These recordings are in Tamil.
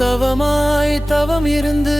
தவமாய் தவம் இருந்து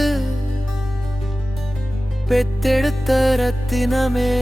பெத்தெடுத்த ரத்தினமே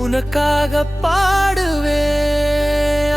உனக்காக பாடுவே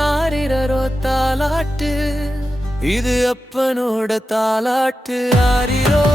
ஆரிரரோ தாலாட்டு. இது அப்பனோட தாலாட்டு ஆரிரோ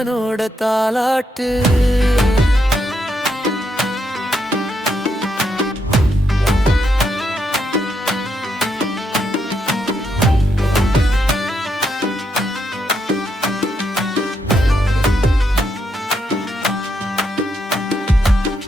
அப்பனோட தாலாட்டு.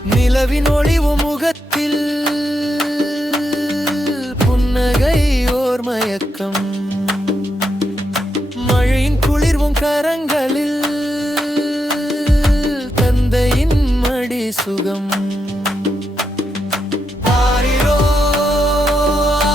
நிலவின் ஒளிவு முகத்தில் புன்னகை ஓர் மயக்கம். மழையின் குளிர்வும் கரங்களில் சுகம். ஆரிரோ,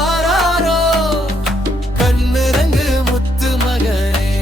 ஆராரோ, கண்ணிறங்கு முத்து மகனே.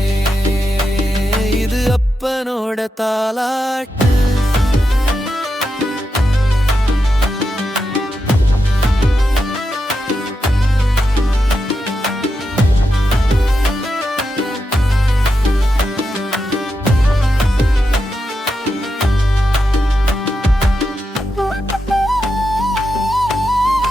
இது அப்பனோட தாலாட்டு.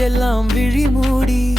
எல்லாம் விழி மூடி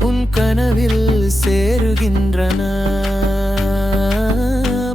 உன் கனவில் சேருகின்றன.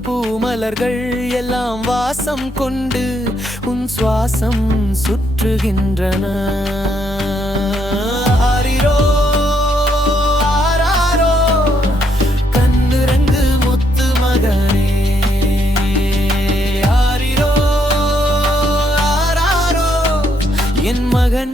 பூமலர்கள் எல்லாம் வாசம் கொண்டு உன் சுவாசம் சுற்றுகின்றன.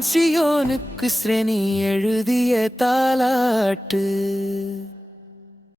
சியோனுக்கு ஸ்ரேனி எழுதிய தாலாட்டு